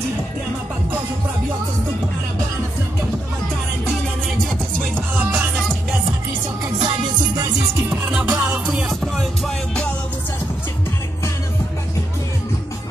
Прямо под кожу пробьется стук барабанов. На каждого Тарантино найдется свой балабанов. Тебя затрясет, как задницу с бразильских карнавалов. И я вскрою твою голову со всех тараканов.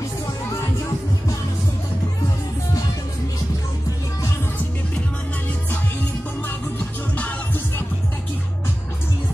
Не строю бандитных планов Что-то крупно выйдет спрятано в мешках великанов Тебе прямо на лицо или бумагу для журналов. Из таких, а ты не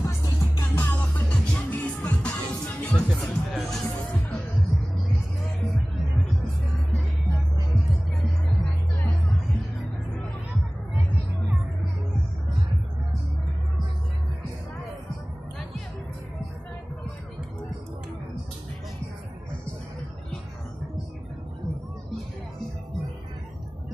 каналов. Это джунгли из порталов.